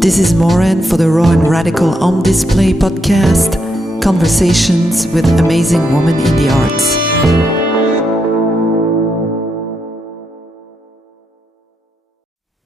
This is Maureen for the Raw and Radical on Display podcast conversations with amazing women in the arts.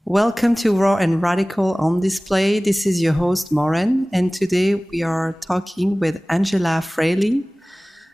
Welcome to Raw and Radical on Display. This is your host, Maureen, and today we are talking with Angela Fraleigh.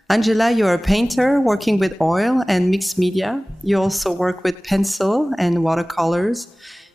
Angela, you're a painter working with oil and mixed media. You also work with pencil and watercolors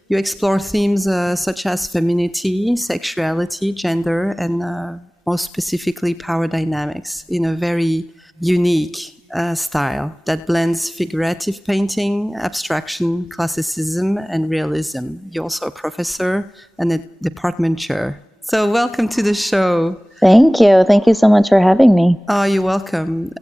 you explore themes uh, such as femininity, sexuality, gender, and uh, most specifically power dynamics in a very unique uh, style that blends figurative painting, abstraction, classicism, and realism. You're also a professor and a department chair. So, welcome to the show. Thank you. Thank you so much for having me. Oh, you're welcome.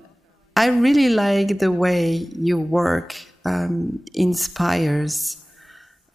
I really like the way your work um, inspires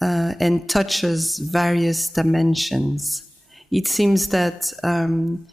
uh, and touches various dimensions. It seems that um,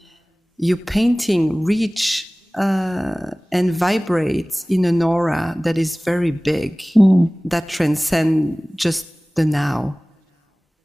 your painting reach uh, and vibrates in an aura that is very big, mm. that transcends just the now.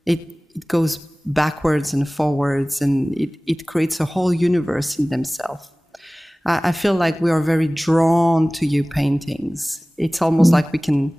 It, it goes backwards and forwards, and it, it creates a whole universe in themselves. I, I feel like we are very drawn to your paintings. It's almost mm. like we can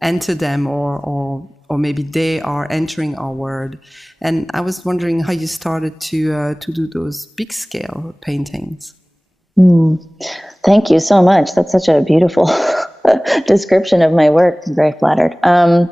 enter them or, or or maybe they are entering our world. And I was wondering how you started to uh, to do those big scale paintings. Mm. Thank you so much. That's such a beautiful description of my work. I'm very flattered. Um,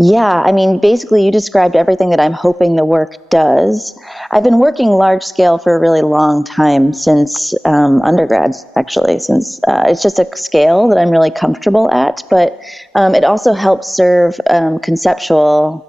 yeah, I mean, basically, you described everything that I'm hoping the work does. I've been working large scale for a really long time since um, undergrad, actually, since uh, it's just a scale that I'm really comfortable at, but um, it also helps serve um, conceptual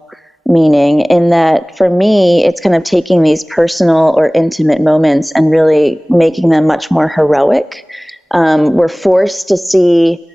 meaning in that for me, it's kind of taking these personal or intimate moments and really making them much more heroic. Um, we're forced to see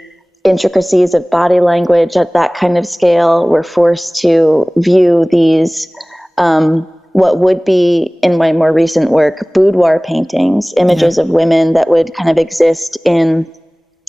intricacies of body language at that kind of scale. We're forced to view these, um, what would be in my more recent work, boudoir paintings, images yeah. of women that would kind of exist in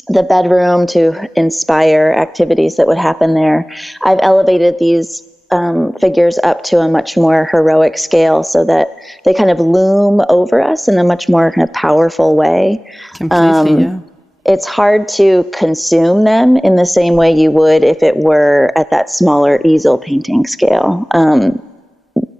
the bedroom to inspire activities that would happen there. I've elevated these um, figures up to a much more heroic scale so that they kind of loom over us in a much more kind of powerful way. Completely, um, yeah it's hard to consume them in the same way you would if it were at that smaller easel painting scale. Um,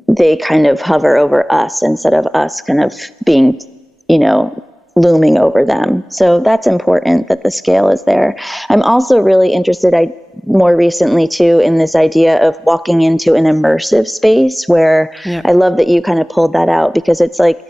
they kind of hover over us instead of us kind of being, you know, looming over them. So that's important that the scale is there. I'm also really interested, I more recently too, in this idea of walking into an immersive space where yeah. I love that you kind of pulled that out because it's like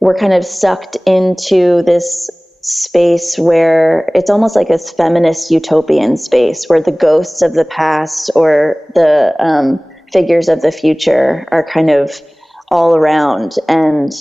we're kind of sucked into this space where it's almost like a feminist utopian space where the ghosts of the past or the um, figures of the future are kind of all around and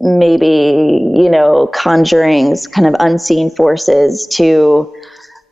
maybe you know conjurings kind of unseen forces to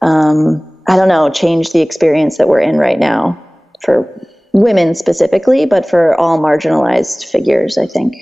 um, i don't know change the experience that we're in right now for women specifically but for all marginalized figures i think.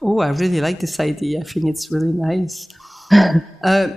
Oh i really like this idea. I think it's really nice uh,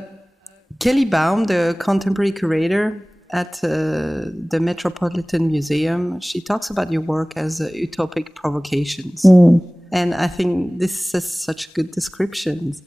Kelly Baum, the contemporary curator at uh, the Metropolitan Museum, she talks about your work as uh, utopic provocations. Mm. And I think this is such good descriptions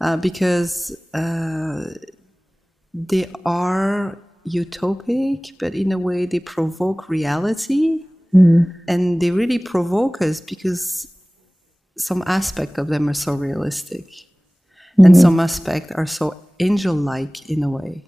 uh, because uh, they are utopic, but in a way they provoke reality. Mm. And they really provoke us because some aspect of them are so realistic mm-hmm. and some aspects are so angel-like in a way.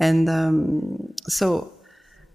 And um, so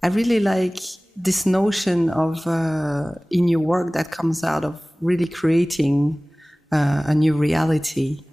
i really like this notion of uh, in your work that comes out of really creating uh, a new reality.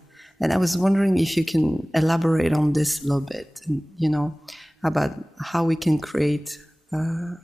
And i was wondering if you can elaborate on this a little bit and, you know about how we can create uh,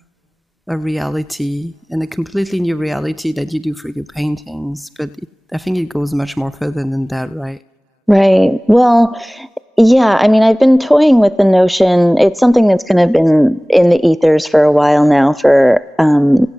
a reality and a completely new reality that you do for your paintings but it, i think it goes much more further than that right Right. Well, yeah, I mean, I've been toying with the notion. It's something that's kind of been in the ethers for a while now for um,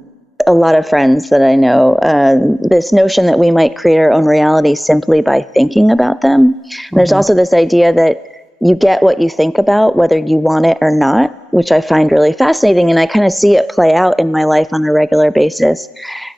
a lot of friends that I know. Uh, this notion that we might create our own reality simply by thinking about them. Mm-hmm. There's also this idea that you get what you think about, whether you want it or not. which I find really fascinating. And I kind of see it play out in my life on a regular basis.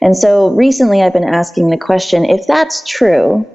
And so recently I've been asking the question if that's true,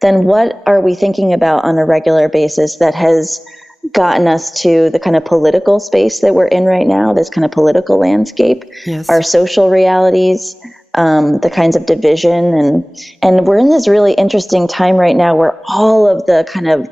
then what are we thinking about on a regular basis that has gotten us to the kind of political space that we're in right now, this kind of political landscape, yes. our social realities, um, the kinds of division, and and we're in this really interesting time right now where all of the kind of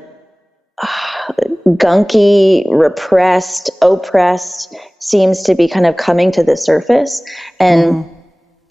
uh, gunky, repressed, oppressed seems to be kind of coming to the surface, and mm.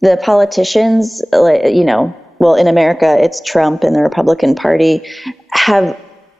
the politicians, you know, well, in America, it's Trump and the Republican Party have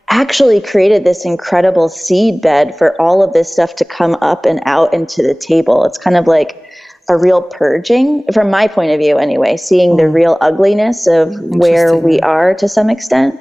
actually created this incredible seed bed for all of this stuff to come up and out into the table. It's kind of like a real purging, from my point of view, anyway, seeing the mm. real ugliness of where we are to some extent.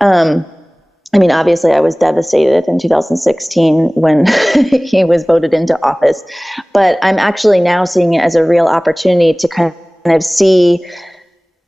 Um, I mean, obviously, I was devastated in 2016 when he was voted into office, but I'm actually now seeing it as a real opportunity to kind of see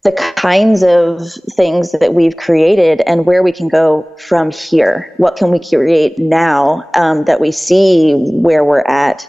the kinds of things that we've created and where we can go from here. What can we create now um, that we see where we're at?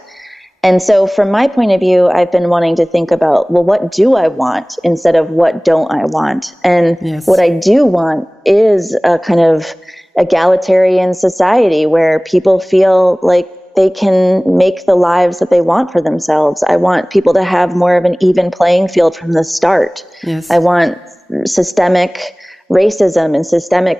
And so, from my point of view, I've been wanting to think about, well, what do I want instead of what don't I want? And yes. what I do want is a kind of egalitarian society where people feel like they can make the lives that they want for themselves. I want people to have more of an even playing field from the start. Yes. I want systemic racism and systemic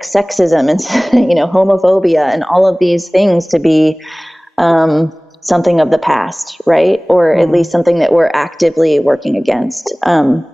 sexism and you know homophobia and all of these things to be um, something of the past, right? Or mm. at least something that we're actively working against. Um,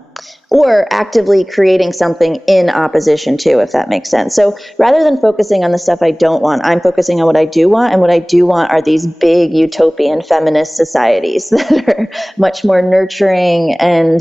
or actively creating something in opposition to, if that makes sense. So rather than focusing on the stuff I don't want, I'm focusing on what I do want. And what I do want are these big utopian feminist societies that are much more nurturing and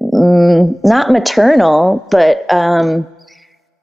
mm, not maternal, but um,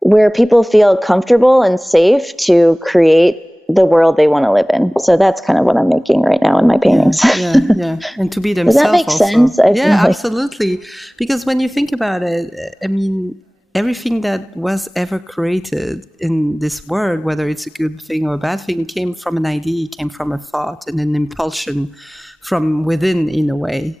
where people feel comfortable and safe to create the world they want to live in. So that's kind of what I'm making right now in my paintings. Yeah, yeah, yeah. and to be themselves. Does that make also. sense? I yeah, like... absolutely. Because when you think about it, I mean, everything that was ever created in this world, whether it's a good thing or a bad thing, came from an idea, came from a thought and an impulsion from within, in a way,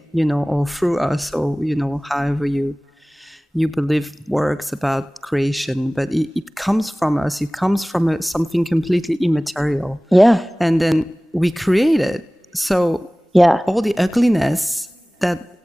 you know, or through us, or you know, however you you believe works about creation, but it, it comes from us. It comes from a, something completely immaterial. Yeah. And then we create it. So yeah, all the ugliness that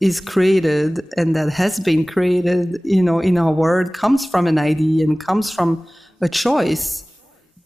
is created and that has been created, you know, in our world comes from an idea and comes from a choice.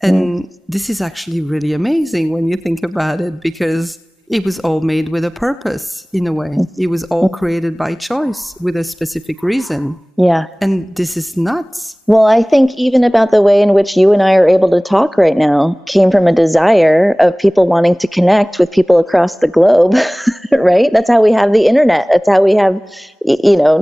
And mm. this is actually really amazing when you think about it because it was all made with a purpose in a way. It was all mm-hmm. created by choice with a specific reason. Yeah. And this is nuts. Well, I think even about the way in which you and I are able to talk right now came from a desire of people wanting to connect with people across the globe, right? That's how we have the internet. That's how we have, you know,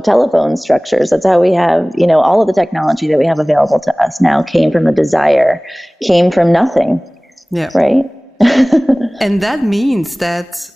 telephone structures. That's how we have, you know, all of the technology that we have available to us now came from a desire, came from nothing. Yeah. Right? and that means that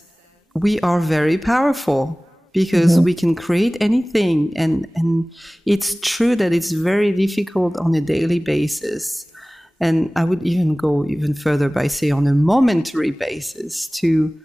we are very powerful because mm-hmm. we can create anything and and it's true that it's very difficult on a daily basis and i would even go even further by say on a momentary basis to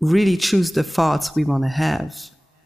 really choose the thoughts we want to have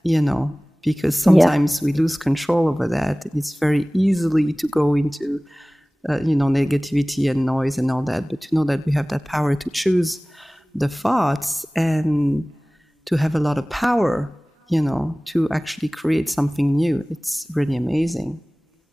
you know because sometimes yeah. we lose control over that and it's very easily to go into uh, you know, negativity and noise and all that, but to know that we have that power to choose the thoughts and to have a lot of power, you know, to actually create something new. It's really amazing.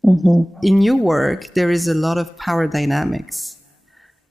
Mm-hmm. In your work, there is a lot of power dynamics.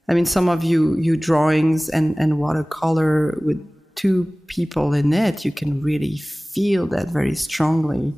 I mean, some of you, you drawings and, and watercolor with two people in it, you can really feel that very strongly.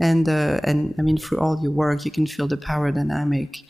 And, uh, and I mean, through all your work, you can feel the power dynamic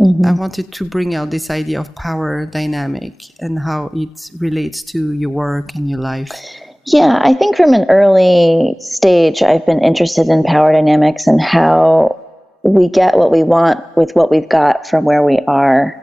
Mm-hmm. I wanted to bring out this idea of power dynamic and how it relates to your work and your life. Yeah, I think from an early stage, I've been interested in power dynamics and how we get what we want with what we've got from where we are.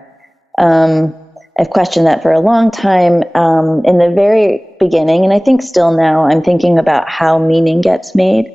Um, I've questioned that for a long time. Um, in the very beginning, and I think still now, I'm thinking about how meaning gets made.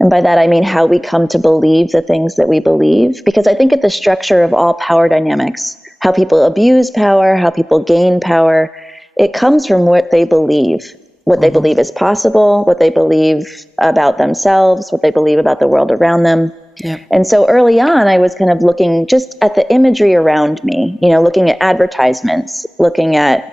And by that, I mean how we come to believe the things that we believe. Because I think at the structure of all power dynamics, how people abuse power, how people gain power, it comes from what they believe, what mm-hmm. they believe is possible, what they believe about themselves, what they believe about the world around them. Yep. And so early on, I was kind of looking just at the imagery around me, you know, looking at advertisements, looking at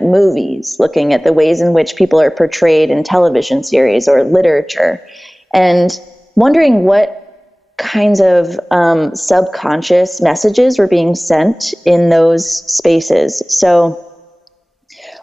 movies, looking at the ways in which people are portrayed in television series or literature, and wondering what kinds of um, subconscious messages were being sent in those spaces. So,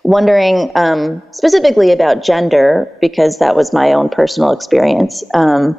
wondering um, specifically about gender, because that was my own personal experience, um,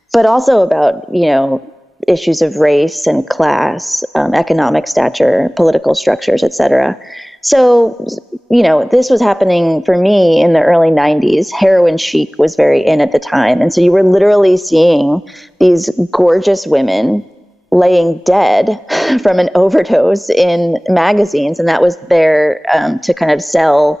but also about, you know, issues of race and class, um, economic stature, political structures, etc. So, you know, this was happening for me in the early 90s. Heroin chic was very in at the time. And so you were literally seeing these gorgeous women laying dead from an overdose in magazines. And that was there um, to kind of sell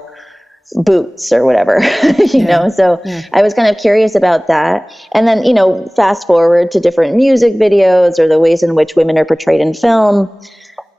boots or whatever, you yeah. know? So yeah. I was kind of curious about that. And then, you know, fast forward to different music videos or the ways in which women are portrayed in film.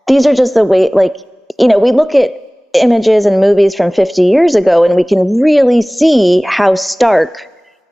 These are just the way, like, you know, we look at images and movies from 50 years ago and we can really see how stark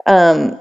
um,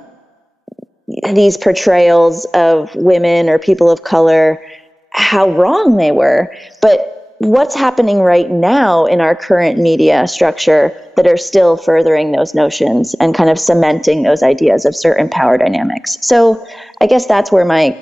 these portrayals of women or people of color how wrong they were. But what's happening right now in our current media structure that are still furthering those notions and kind of cementing those ideas of certain power dynamics? So i guess that's where my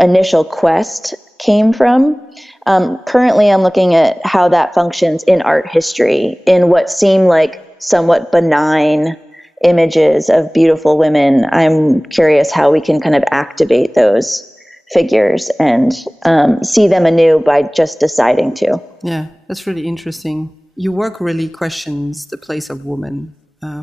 initial quest came from um, currently, I'm looking at how that functions in art history in what seem like somewhat benign images of beautiful women. I'm curious how we can kind of activate those figures and um, see them anew by just deciding to. Yeah, that's really interesting. Your work really questions the place of woman uh,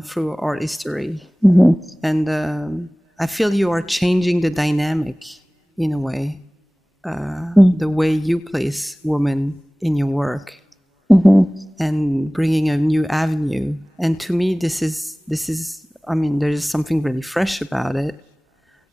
through art history. Mm-hmm. And um, I feel you are changing the dynamic in a way mm. the way you place women in your work mm-hmm. and bringing a new avenue. And to me, this is this is I mean, there's something really fresh about it,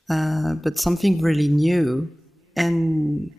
uh, but something really new, and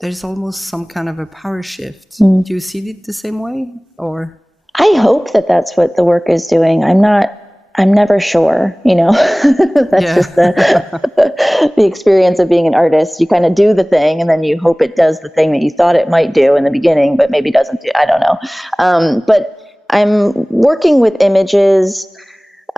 there's almost some kind of a power shift. Mm. Do you see it the same way, or? I hope that that's what the work is doing. I'm not I'm never sure, you know. That's just the the experience of being an artist. You kind of do the thing, and then you hope it does the thing that you thought it might do in the beginning, but maybe doesn't do. I don't know. Um, but I'm working with images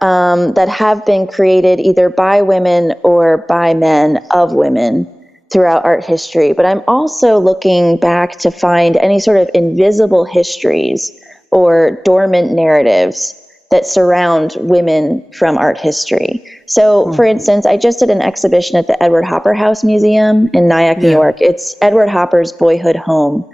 um, that have been created either by women or by men of women throughout art history. But I'm also looking back to find any sort of invisible histories or dormant narratives that surround women from art history. So, mm-hmm. for instance, I just did an exhibition at the Edward Hopper House Museum in Nyack, New. York. It's Edward Hopper's boyhood home.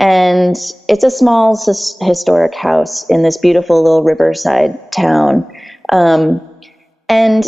And it's a small historic house in this beautiful little riverside town. Um, and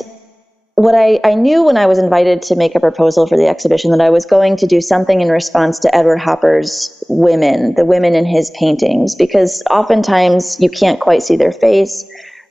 what I, I knew when I was invited to make a proposal for the exhibition that I was going to do something in response to Edward Hopper's women, the women in his paintings, because oftentimes you can't quite see their face.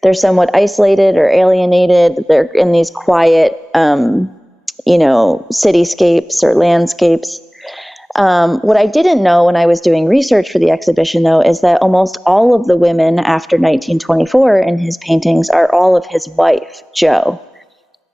They're somewhat isolated or alienated. They're in these quiet, um, you know, cityscapes or landscapes. Um, what I didn't know when I was doing research for the exhibition, though, is that almost all of the women after 1924 in his paintings are all of his wife, Jo.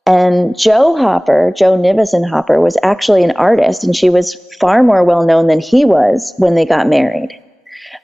And Jo Hopper, Jo Nivison Hopper, was actually an artist, and she was far more well known than he was when they got married.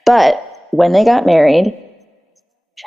But when they got married,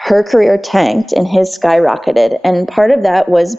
her career tanked and his skyrocketed. And part of that was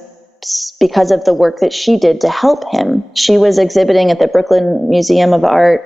because of the work that she did to help him. She was exhibiting at the Brooklyn Museum of Art,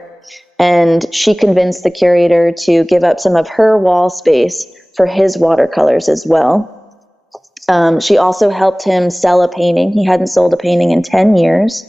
and she convinced the curator to give up some of her wall space for his watercolors as well. Um, she also helped him sell a painting. He hadn't sold a painting in 10 years.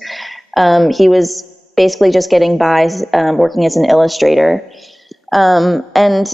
Um, he was basically just getting by um, working as an illustrator. Um, and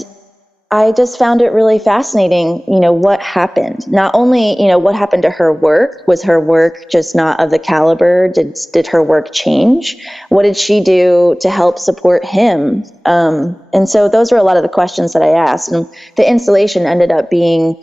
I just found it really fascinating, you know, what happened. Not only, you know, what happened to her work, was her work just not of the caliber? Did, did her work change? What did she do to help support him? Um, and so those were a lot of the questions that I asked. And the installation ended up being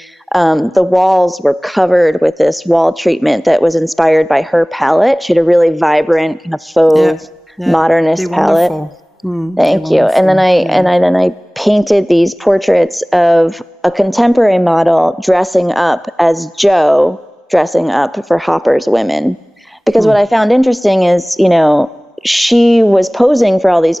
um, the walls were covered with this wall treatment that was inspired by her palette. She had a really vibrant, kind of fauve, yeah, yeah, modernist palette. Mm, Thank you. And then I yeah. and I then I painted these portraits of a contemporary model dressing up as Jo, dressing up for Hopper's women. Because mm. what I found interesting is, you know, she was posing for all these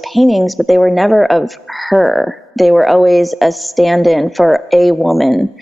paintings, but they were never of her. They were always a stand in for a woman.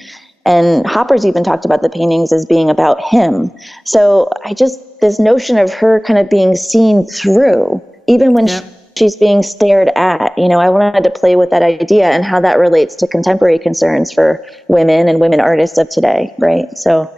And Hopper's even talked about the paintings as being about him. So I just, this notion of her kind of being seen through, even when yep. she's being stared at, you know, I wanted to play with that idea and how that relates to contemporary concerns for women and women artists of today, right? So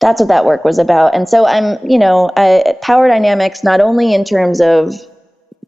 that's what that work was about. And so I'm, you know, I, power dynamics, not only in terms of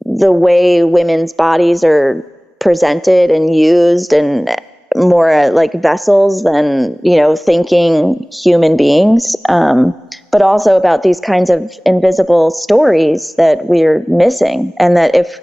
the way women's bodies are presented and used and more uh, like vessels than you know thinking human beings. Um, but also about these kinds of invisible stories that we're missing. And that if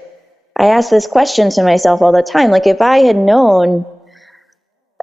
i ask this question to myself all the time like if i had known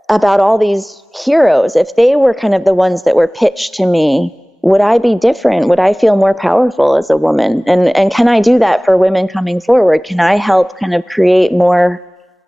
about all these heroes if they were kind of the ones that were pitched to me would i be different? Would i feel more powerful as a woman? And and can i do that for women coming forward? Can i help kind of create more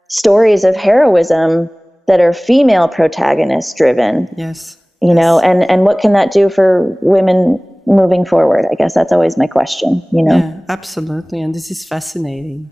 stories of heroism that are female protagonist driven. Yes. You know, and and what can that do for women moving forward? I guess that's always my question, you know. Yeah, absolutely. And this is fascinating.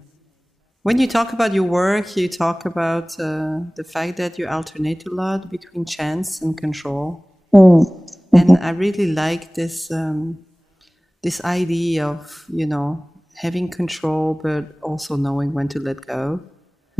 When you talk about your work, you talk about uh, the fact that you alternate a lot between chance and control. Mm. Mm-hmm. And I really like this um, this idea of you know having control, but also knowing when to let go.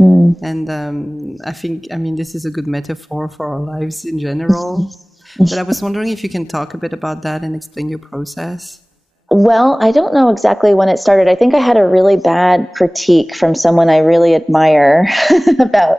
Mm. And um, I think, I mean, this is a good metaphor for our lives in general. but I was wondering if you can talk a bit about that and explain your process. Well, I don't know exactly when it started. I think I had a really bad critique from someone I really admire about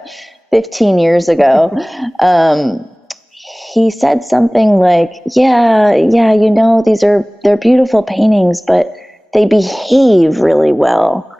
15 years ago. um, he said something like, "Yeah, yeah, you know, these are they're beautiful paintings, but they behave really well."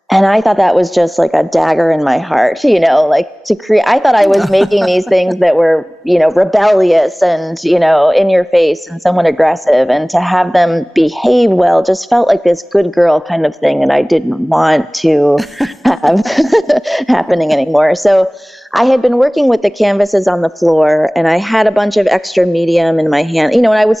And I thought that was just like a dagger in my heart, you know, like to create. I thought I was making these things that were, you know, rebellious and, you know, in your face and somewhat aggressive. And to have them behave well just felt like this good girl kind of thing that I didn't want to have happening anymore. So I had been working with the canvases on the floor and I had a bunch of extra medium in my hand, you know, and I was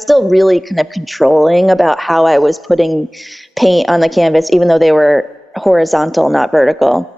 still really kind of controlling about how I was putting paint on the canvas, even though they were horizontal, not vertical.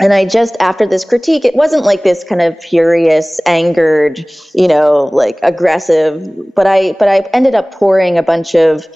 And I just, after this critique, it wasn't like this kind of furious, angered, you know, like aggressive, but I, but I ended up pouring a bunch of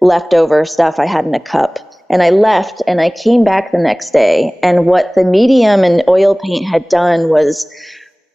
leftover stuff I had in a cup. And I left and I came back the next day. And what the medium and oil paint had done was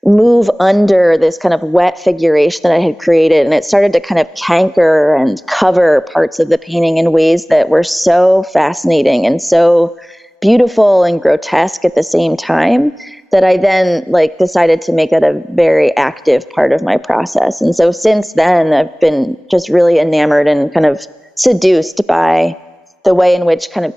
move under this kind of wet figuration that I had created. And it started to kind of canker and cover parts of the painting in ways that were so fascinating and so beautiful and grotesque at the same time that I then like decided to make it a very active part of my process. And so since then I've been just really enamored and kind of seduced by the way in which kind of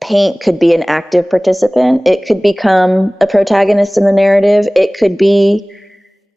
paint could be an active participant. It could become a protagonist in the narrative. It could be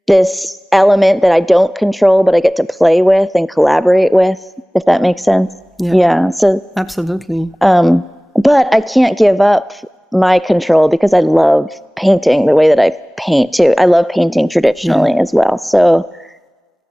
this element that I don't control, but I get to play with and collaborate with, if that makes sense. Yeah. yeah so absolutely. Um, but I can't give up my control because I love painting the way that I paint too. I love painting traditionally yeah. as well. So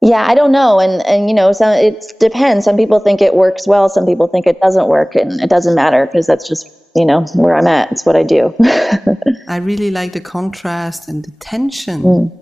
yeah, I don't know, and and you know, some it depends. Some people think it works well, some people think it doesn't work, and it doesn't matter because that's just you know where I'm at. It's what I do. I really like the contrast and the tension mm.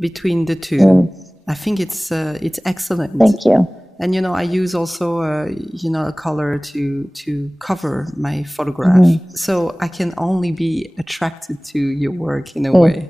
between the two. Mm. I think it's uh, it's excellent. Thank you. And you know, I use also uh, you know a color to to cover my photograph, mm-hmm. so I can only be attracted to your work in a mm. way.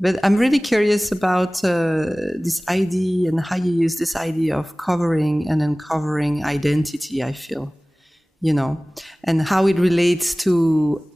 But I'm really curious about uh, this idea and how you use this idea of covering and uncovering identity, I feel, you know, and how it relates to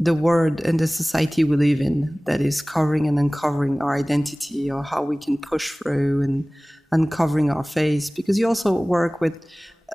the world and the society we live in that is covering and uncovering our identity or how we can push through and uncovering our face. Because you also work with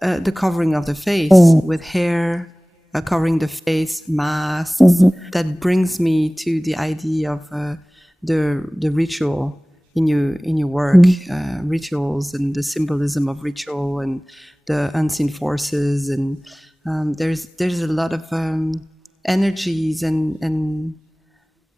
uh, the covering of the face mm. with hair, uh, covering the face, masks. Mm-hmm. That brings me to the idea of uh, the the ritual in your in your work, mm-hmm. uh, rituals and the symbolism of ritual and the unseen forces and um, there's there's a lot of um, energies and, and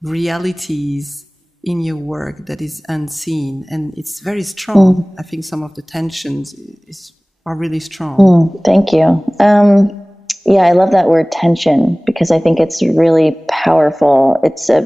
realities in your work that is unseen. And it's very strong. Mm. i think some of the tensions is, are really strong. Mm, thank you. Um, yeah i love that word tension because i think it's really powerful. It's a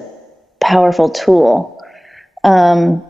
powerful tool um,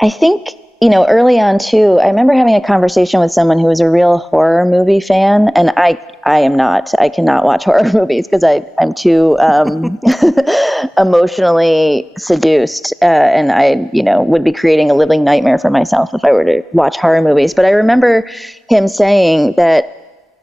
i think you know, early on too, I remember having a conversation with someone who was a real horror movie fan, and I, I am not. I cannot watch horror movies because I'm too um, emotionally seduced, uh, and I, you know, would be creating a living nightmare for myself if I were to watch horror movies. But I remember him saying that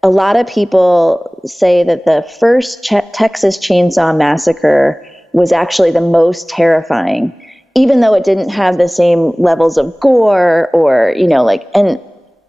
a lot of people say that the first Ch- Texas Chainsaw Massacre was actually the most terrifying even though it didn't have the same levels of gore or you know like and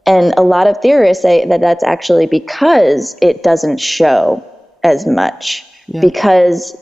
and a lot of theorists say that that's actually because it doesn't show as much yeah. because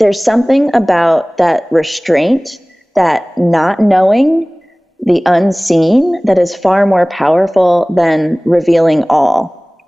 there's something about that restraint that not knowing the unseen that is far more powerful than revealing all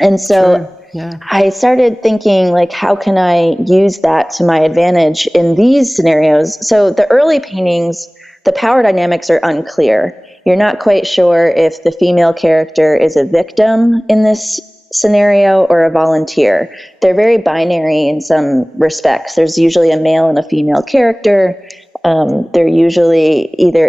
and so True yeah. I started thinking like how can I use that to my advantage in these scenarios? So the early paintings, the power dynamics are unclear. You're not quite sure if the female character is a victim in this scenario or a volunteer. They're very binary in some respects. There's usually a male and a female character. Um, they're usually either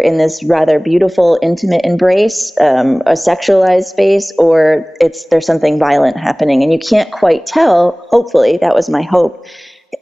in this rather beautiful, intimate embrace, um, a sexualized space, or it's there's something violent happening, and you can't quite tell. Hopefully, that was my hope.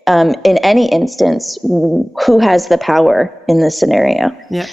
Um, in any instance, who has the power in this scenario? Yeah,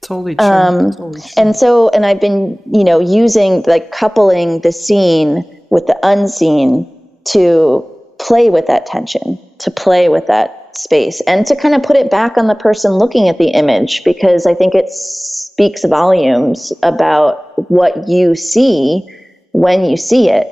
totally true. Um, totally true. And so, and I've been, you know, using like coupling the seen with the unseen to play with that tension, to play with that space and to kind of put it back on the person looking at the image because I think it speaks volumes about what you see when you see it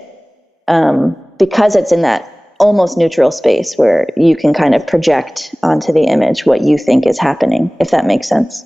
um, because it's in that almost neutral space where you can kind of project onto the image what you think is happening, if that makes sense.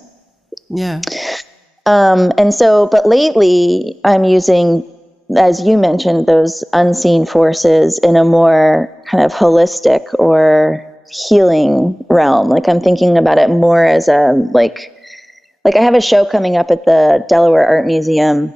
Yeah. Um, and so, but lately I'm using, as you mentioned, those unseen forces in a more kind of holistic or healing realm. Like I'm thinking about it more as a like like I have a show coming up at the Delaware Art Museum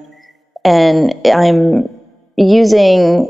and I'm using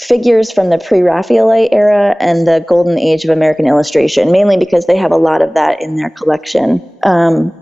figures from the pre-Raphaelite era and the golden age of American illustration, mainly because they have a lot of that in their collection. Um,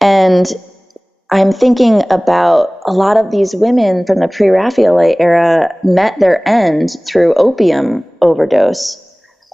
and I'm thinking about a lot of these women from the pre-Raphaelite era met their end through opium overdose.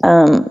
Um,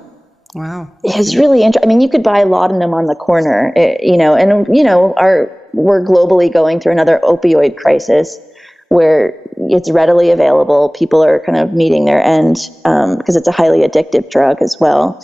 Wow. It's really interesting. I mean, you could buy laudanum on the corner, eh, you know, and, you know, our, we're globally going through another opioid crisis where it's readily available. People are kind of meeting their end because um, it's a highly addictive drug as well.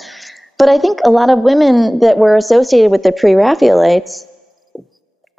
But I think a lot of women that were associated with the pre Raphaelites,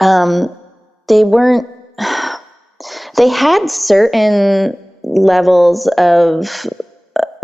um, they weren't, they had certain levels of,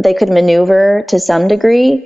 they could maneuver to some degree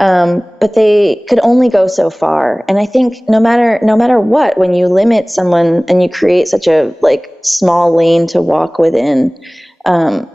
um, but they could only go so far. And I think no matter no matter what, when you limit someone and you create such a like small lane to walk within, um,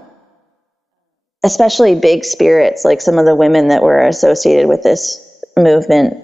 especially big spirits like some of the women that were associated with this movement.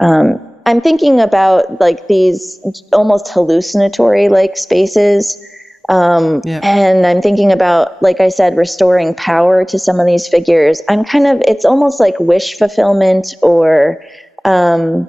Um, I'm thinking about like these almost hallucinatory like spaces um, yeah. And I'm thinking about, like I said, restoring power to some of these figures. I'm kind of, it's almost like wish fulfillment or, um,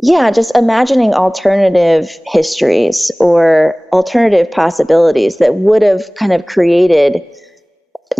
yeah, just imagining alternative histories or alternative possibilities that would have kind of created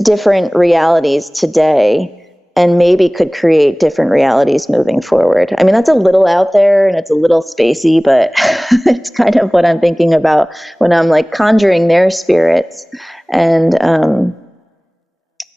different realities today and maybe could create different realities moving forward. I mean, that's a little out there and it's a little spacey, but it's kind of what I'm thinking about when I'm like conjuring their spirits and, um,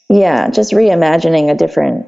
yeah, just reimagining a different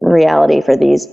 reality for these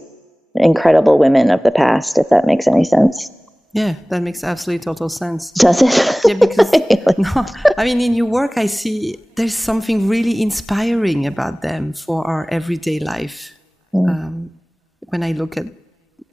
incredible women of the past, if that makes any sense. Yeah, that makes absolutely total sense. Does it? yeah, because no, I mean, in your work, I see there's something really inspiring about them for our everyday life. Mm. Um, when I look at,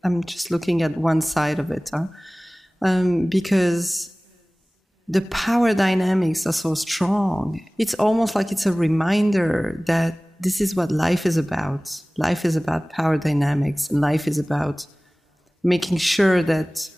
I'm just looking at one side of it, huh? um, because the power dynamics are so strong. It's almost like it's a reminder that this is what life is about. Life is about power dynamics, and life is about making sure that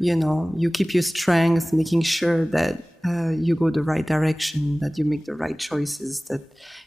you know you keep your strength, making sure that uh, you go the right direction, that you make the right choices. That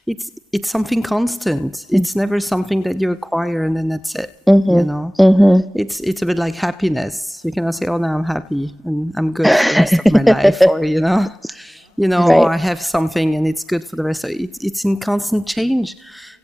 it's it's something constant. It's never something that you acquire and then that's it. Mm-hmm. You know, mm-hmm. it's it's a bit like happiness. You cannot say, "Oh, now I'm happy and I'm good for the rest of my life," or you know, you know, right. I have something and it's good for the rest of it. It's it's in constant change,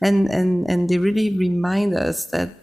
and and and they really remind us that.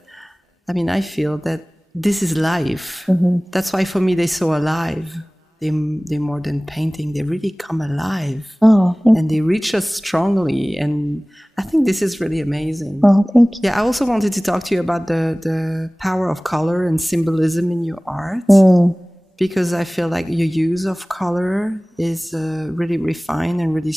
I mean, I feel that this is life. Mm-hmm. That's why for me they're so alive. They they more than painting. They really come alive. Oh, and they reach us strongly. And i think this is really amazing. Oh thank you. Yeah i also wanted to talk to you about the the power of color and symbolism in your art. Mm. because i feel like your use of color is uh, really refined and really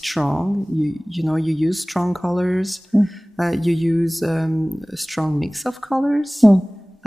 strong. You you know you use strong colors. Mm. uh, you use um, a strong mix of colors. Mm.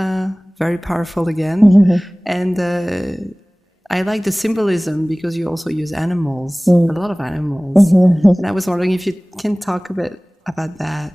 uh, very powerful again mm-hmm. and uh, I like the symbolism because you also use animals, mm. a lot of animals. Mm-hmm. And I was wondering if you can talk a bit about that.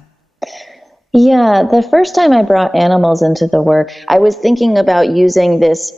Yeah, the first time I brought animals into the work, I was thinking about using this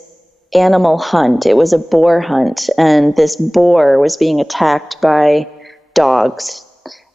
animal hunt. It was a boar hunt, and this boar was being attacked by dogs.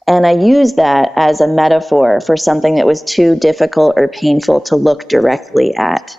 And I use that as a metaphor for something that was too difficult or painful to look directly at.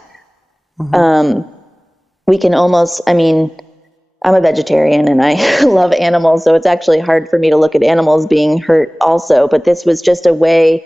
Mm-hmm. Um, we can almost, I mean, I'm a vegetarian and I love animals, so it's actually hard for me to look at animals being hurt also. But this was just a way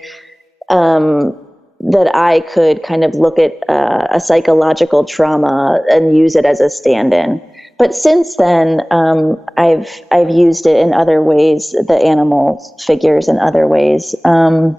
um, that I could kind of look at uh, a psychological trauma and use it as a stand-in. But since then, um, I've I've used it in other ways, the animal figures in other ways. Um,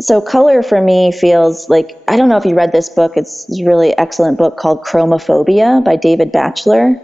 so color for me feels like I don't know if you read this book. It's a really excellent book called Chromophobia by David Batchelor.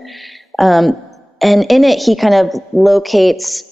Um, and in it, he kind of locates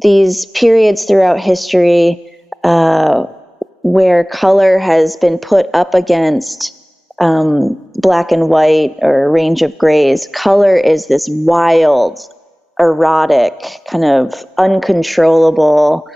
these periods throughout history uh, where color has been put up against um, black and white or a range of grays. Color is this wild, erotic, kind of uncontrollable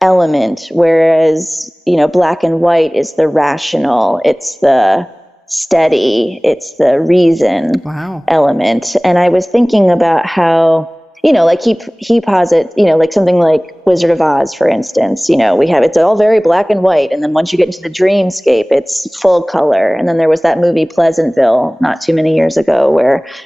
element, whereas, you know, black and white is the rational, it's the steady, it's the reason wow. element. And I was thinking about how, you know, like he he posits, you know, like something like Wizard of Oz, for instance. You know, we have it's all very black and white, and then once you get into the dreamscape, it's full color. And then there was that movie Pleasantville not too many years ago, where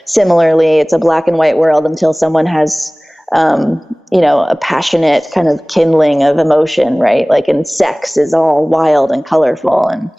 similarly it's a black and white world until someone has um, you know, a passionate kind of kindling of emotion, right? Like in sex is all wild and colorful. And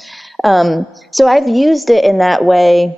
um, so I've used it in that way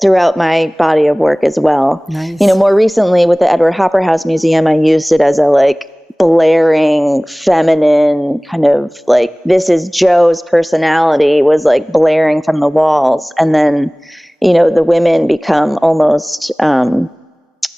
throughout my body of work as well. Nice. You know, more recently with the Edward Hopper House Museum, I used it as a like blaring, feminine kind of like, this is Jo's personality was like blaring from the walls. And then, you know, the women become almost, um,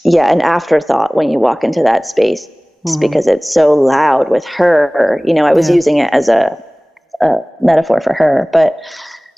yeah, an afterthought when you walk into that space mm-hmm. because it's so loud with her. You know, I was yeah. using it as a, a, metaphor for her, but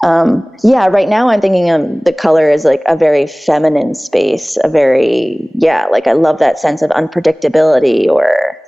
um, yeah, right now I'm thinking of the color is like a very feminine space, a very yeah, like I love that sense of unpredictability or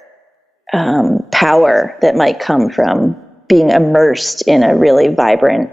um, power that might come from being immersed in a really vibrant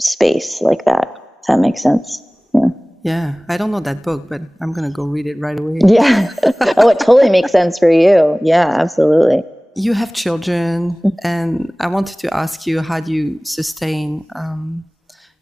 space like that. Does that make sense? Yeah. Yeah, I don't know that book, but I'm gonna go read it right away. Yeah. oh, it totally makes sense for you. Yeah, absolutely. You have children, and I wanted to ask you how do you sustain um,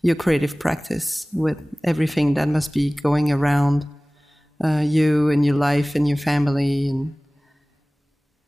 your creative practice with everything that must be going around uh, you and your life and your family, and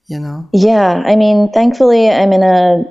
you know. Yeah, I mean, thankfully, I'm in a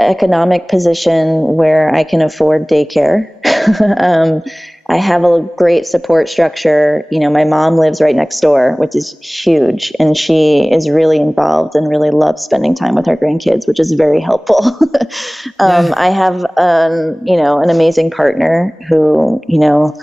economic position where I can afford daycare. um, I have a great support structure. You know, my mom lives right next door, which is huge, and she is really involved and really loves spending time with her grandkids, which is very helpful. um, yeah. I have, um, you know, an amazing partner who, you know,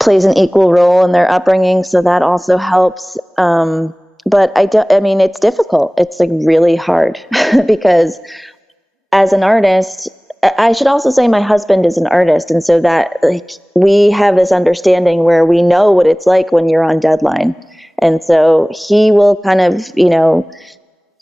plays an equal role in their upbringing, so that also helps. Um, but I, do, I mean, it's difficult. It's like really hard because as an artist, I should also say my husband is an artist, and so that like we have this understanding where we know what it's like when you're on deadline, and so he will kind of you know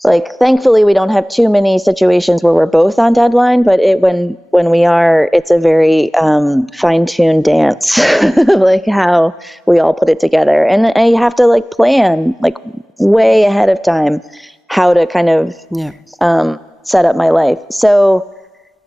like thankfully we don't have too many situations where we're both on deadline but it when when we are it's a very um, fine-tuned dance like how we all put it together. And i have to like plan like way ahead of time how to kind of Yeah. um, set up my life. So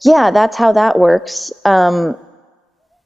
yeah that's how that works. Um,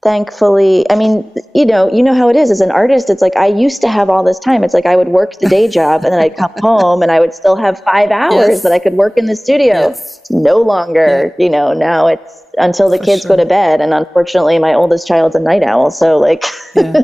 thankfully i mean you know you know how it is. As an artist it's like i used to have all this time. It's like i would work the day job and then i'd come home and i would still have five hours Yes. that i could work in the studio. Yes. no longer you know now it's until the For kids go to bed and unfortunately my oldest child's a night owl so like Yeah.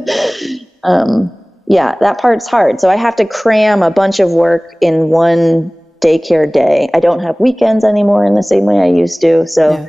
yeah that part's hard. So i have to cram a bunch of work in one daycare day i don't have weekends anymore in the same way i used to so yeah.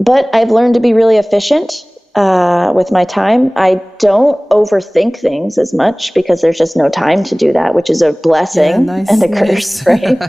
but I've learned to be really efficient uh, with my time. I don't overthink things as much because there's just no time to do that, which is a blessing Yeah, nice, and a nice. curse, right?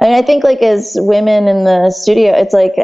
I mean, I think like as women in the studio, it's like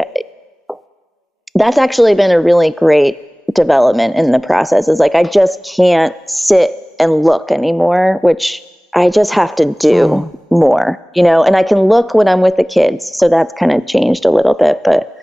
that's actually been a really great development in the process. Is like I just can't sit and look anymore, which I just have to do more, you know. And I can look when I'm with the kids, so that's kind of changed a little bit. But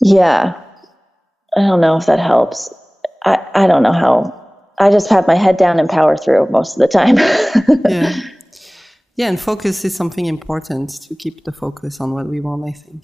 yeah, I don't know if that helps. I I don't know how. I just have my head down and power through most of the time. yeah. Yeah, and focus is something important to keep the focus on what we want, I think.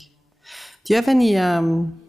Do you have any um,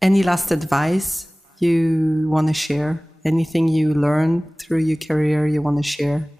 any last advice you want to share? Anything you learned through your career you want to share?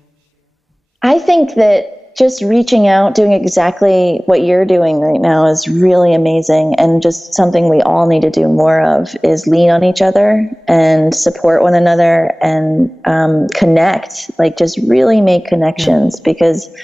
I think that just reaching out, doing exactly what you're doing right now is really amazing. And just something we all need to do more of is lean on each other and support one another and um, connect, like just really make connections. Because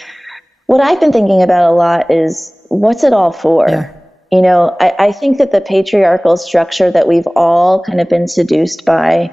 what I've been thinking about a lot is what's it all for? Yeah. You know, I, I think that the patriarchal structure that we've all kind of been seduced by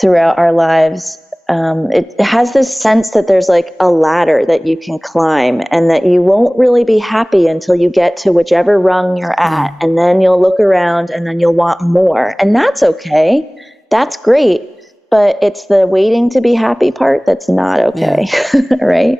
throughout our lives. Um, it has this sense that there's like a ladder that you can climb and that you won't really be happy until you get to whichever rung you're at. And then you'll look around and then you'll want more. And that's okay. That's great. But it's the waiting to be happy part that's not okay. right.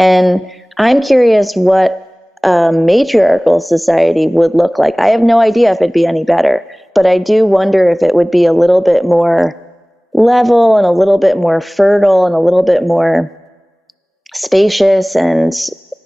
And I'm curious what a matriarchal society would look like. I have no idea if it'd be any better, but I do wonder if it would be a little bit more level and a little bit more fertile and a little bit more spacious and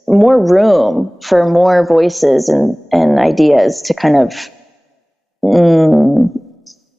more room for more voices and, and ideas to kind of, mm,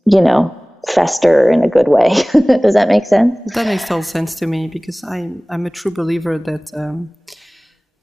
you know, fester in a good way. Does that make sense? That makes total sense to me because I'm I'm a true believer that um,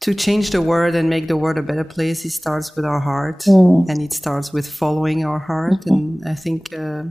to change the world and make the world a better place, it starts with our heart and it starts with following our heart. And I think uh,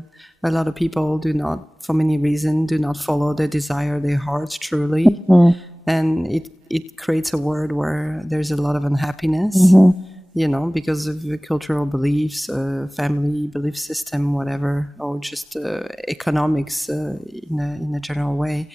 a lot of people do not, for many reasons, do not follow their desire, their heart truly, and it it creates a world where there's a lot of unhappiness. You know, because of cultural beliefs, uh, family belief system, whatever, or just uh, economics uh, in a in a general way,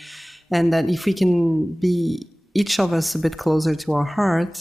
and that if we can be each of us a bit closer to our heart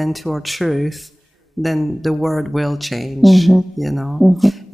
and to our truth, then the world will change, you know.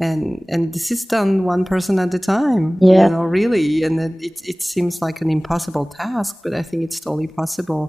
And and this is done one person at a time, Yeah. you know, really. And it, it seems like an impossible task, but I think it's totally possible.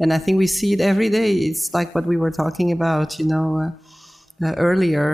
And I think we see it every day. It's like what we were talking about, you know, uh, uh, earlier.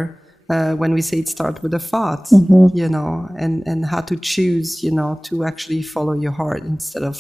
Uh, when we say it starts with a thought, you know, and, and how to choose, you know, to actually follow your heart instead of,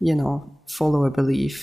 you know, follow a belief,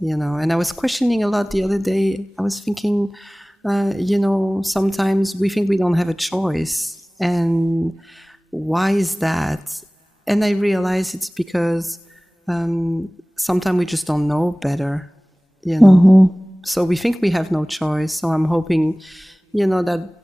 you know. And I was questioning a lot the other day. I was thinking, uh, you know, sometimes we think we don't have a choice. And why is that? And I realize it's because um, sometimes we just don't know better, you know. So we think we have no choice. So I'm hoping, you know, that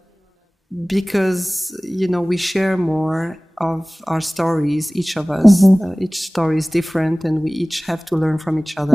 because you know we share more of our stories each of us uh, each story is different and we each have to learn from each other.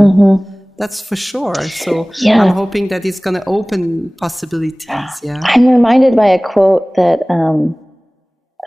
That's for sure. So Yeah. i'm hoping that it's going to open possibilities yeah. I'm reminded by a quote that um,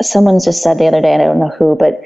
someone just said the other day, and I don't know who, but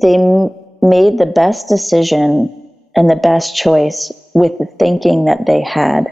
they m- made the best decision and the best choice with the thinking that they had.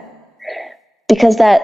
Because that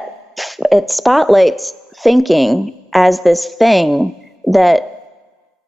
it spotlights thinking as this thing that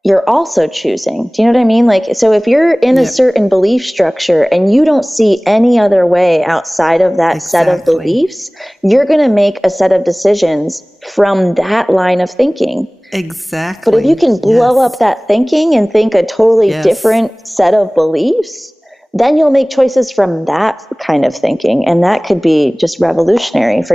you're also choosing. Do you know what I mean? Like, so if you're in a certain belief structure and you don't see any other way outside of that set of beliefs, you're going to make a set of decisions from that line of thinking. Exactly. But if you can blow Yes. up that thinking and think a totally Yes. different set of beliefs, then you'll make choices from that kind of thinking. And that could be just revolutionary for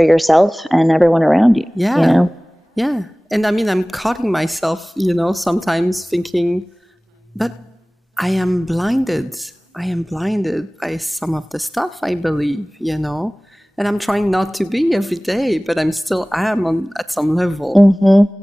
yourself and everyone around you. Yeah. You know? Yeah. And I mean, I'm cutting myself, you know, sometimes thinking, but I am blinded. I am blinded by some of the stuff I believe, you know, and I'm trying not to be every day, but I'm still am on, at some level. Mm.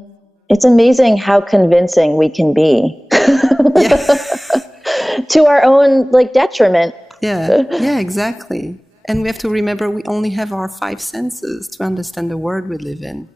It's amazing how convincing we can be to our own like detriment. Yeah. Yeah, exactly. And we have to remember we only have our five senses to understand the world we live in.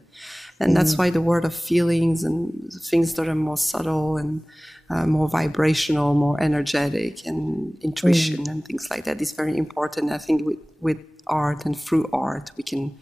And that's mm. why the world of feelings and things that are more subtle and uh, more vibrational, more energetic, and intuition mm. and things like that is very important. I think with, with art and through art, we can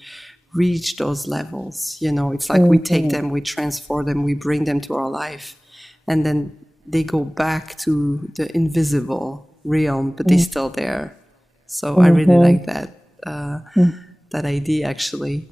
reach those levels. You know, it's like we mm-hmm. take them, we transform them, we bring them to our life, and then they go back to the invisible realm, but they're mm. still there. So I really mm-hmm. like that uh, that idea actually.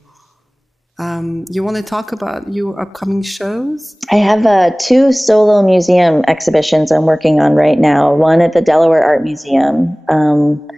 Um, you want to talk about your upcoming shows? I have uh, two solo museum exhibitions I'm working on right now. One at the Delaware Art Museum, um,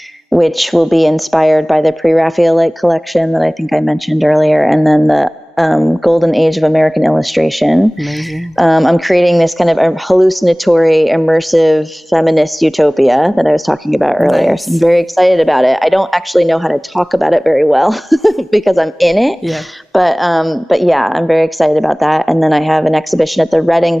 which will be inspired by the Pre Raphaelite collection that I think I mentioned earlier, and then the um, Golden Age of American Illustration. Amazing. Um, I'm creating this kind of a hallucinatory, immersive feminist utopia that I was talking about earlier. So I'm very excited about it. I don't actually know how to talk about it very well because I'm in it. Yeah. But um, but yeah, I'm very excited about that. And then I have an exhibition at the Reading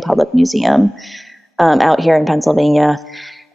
Public Museum um, out here in Pennsylvania.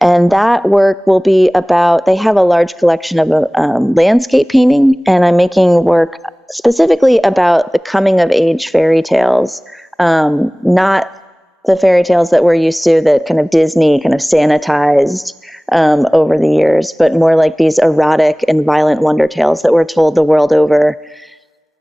And that work will be about, they have a large collection of um, landscape painting, and I'm making work specifically about the coming of age fairy tales, um, not the fairy tales that we're used to that kind of Disney kind of sanitized um, over the years, but more like these erotic and violent wonder tales that were told the world over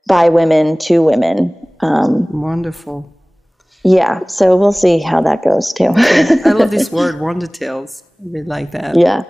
by women to women. Um, Wonderful. yeah, so we'll see how that goes too. I love this word, wonder tales. I really like that. yeah,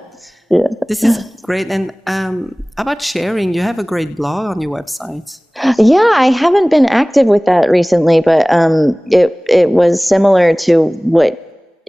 yeah. This is great. And um, about sharing? You have a great blog on your website. Yeah, I haven't been active with that recently, but um, it it was similar to what,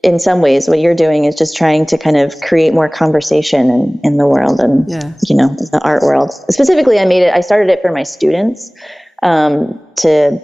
in some ways, what you're doing is just trying to kind of create more conversation in, in the world and Yeah. you know the art world. Specifically, I made it. I started it for my students um, to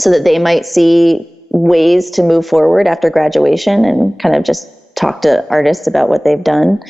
so that they might see ways to move forward after graduation and kind of just talk to artists about what they've done.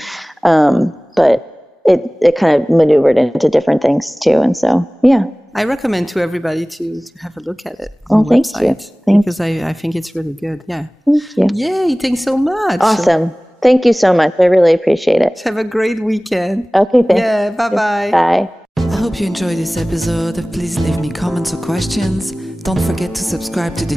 Um, but it it kind of maneuvered into different things too, and so yeah. I recommend to everybody to, to have a look at it Oh, on the thank you. Thank because I, I think it's really good. Yeah. Thank you. Yay! Thanks so much. Awesome. Thank you so much. I really appreciate it. Have a great weekend. Okay, thanks. Yeah. Bye bye. Bye. I hope you enjoyed this episode. Please leave me comments or questions. Don't forget to subscribe to the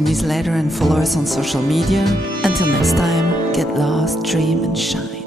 newsletter and follow us on social media. Until next time, get lost, dream, and shine.